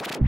you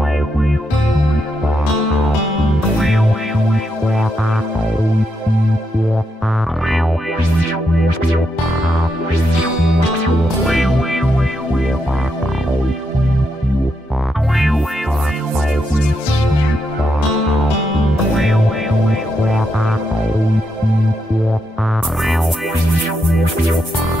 Bye.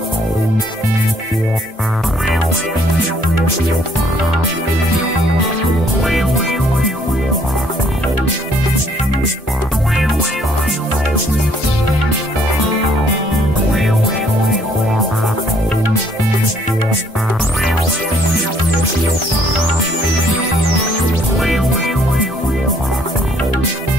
Wow.